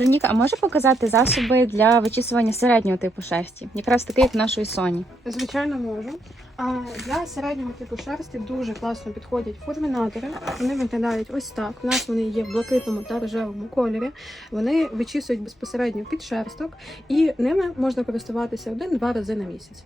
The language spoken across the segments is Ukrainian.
Вероніка, а може показати засоби для вичісування середнього типу шерсті? Якраз такий, як нашої Соні. Звичайно, можу. А для середнього типу шерсті дуже класно підходять формінатори. Вони виглядають ось так. У нас вони є в блакитному та рожевому кольорі. Вони вичісують безпосередньо під шерсток, і ними можна користуватися один-два рази на місяць.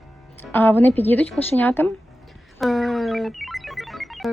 А вони підійдуть кошенятам?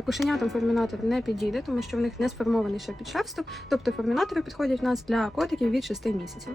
Кошенятам формінатор не підійде, тому що в них не сформований ще підшерсток. Тобто формінатори підходять в нас для котиків від 6 місяців.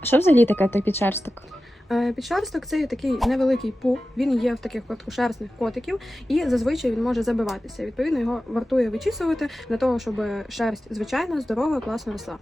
А що взагалі таке той підшерсток? Е, Підшерсток це такий невеликий пух. Він є в таких короткошерстних котиків, і зазвичай він може забиватися. Відповідно, його вартує вичісувати для того, щоб шерсть звичайно здорова, класно росла.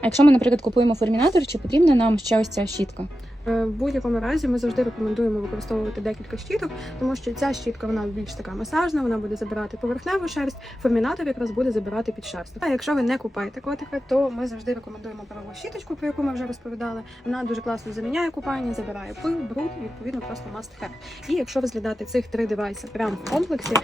А якщо ми, наприклад, купуємо формінатор, чи потрібна нам ще ось ця щітка? Е, В будь-якому разі ми завжди рекомендуємо використовувати декілька щіток, тому що ця щітка вона більш така масажна, вона буде забирати поверхневу шерсть. Формінатор якраз буде забирати під шерсть. А якщо ви не купаєте котика, то ми завжди рекомендуємо праву щіточку, про яку ми вже розповідали. Вона дуже класно заміняє купання, забирає пил, бруд, і відповідно просто must have. І якщо розглядати цих три девайси прямо в комплексі,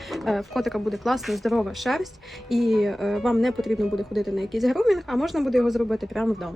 е, в котика буде класна здорова шерсть, і е, вам не потрібно буде ходити на якийсь грумінг, а можна буде його зробити прямо вдома.